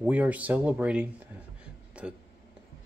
we are celebrating the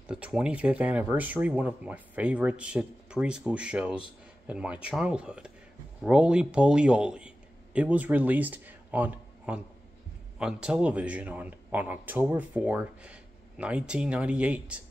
the 25th anniversary, one of my favorite shit preschool shows in my childhood, Rolie Polie Olie. It was released on on on television on on October 4, 1998.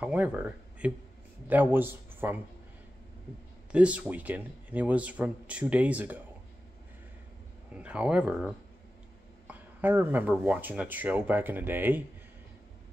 However, it that was from this weekend and it was from 2 days ago. However, I remember watching that show back in the day,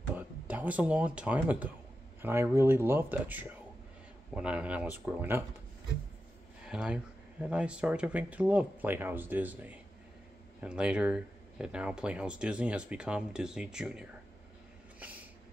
but that was a long time ago, and I really loved that show when I, when I was growing up. And I and I started to think to love Playhouse Disney. And later, and now Playhouse Disney has become Disney Junior.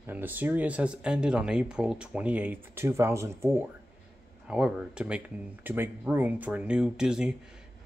And the series has ended on April 28th, 2004. However, to make to make room for new Disney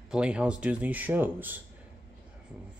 Playhouse Disney shows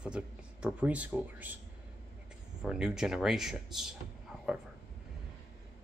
for the for preschoolers, for new generations, however.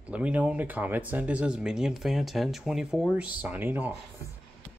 Let me know in the comments, and this is Minion Fan 1024 signing off.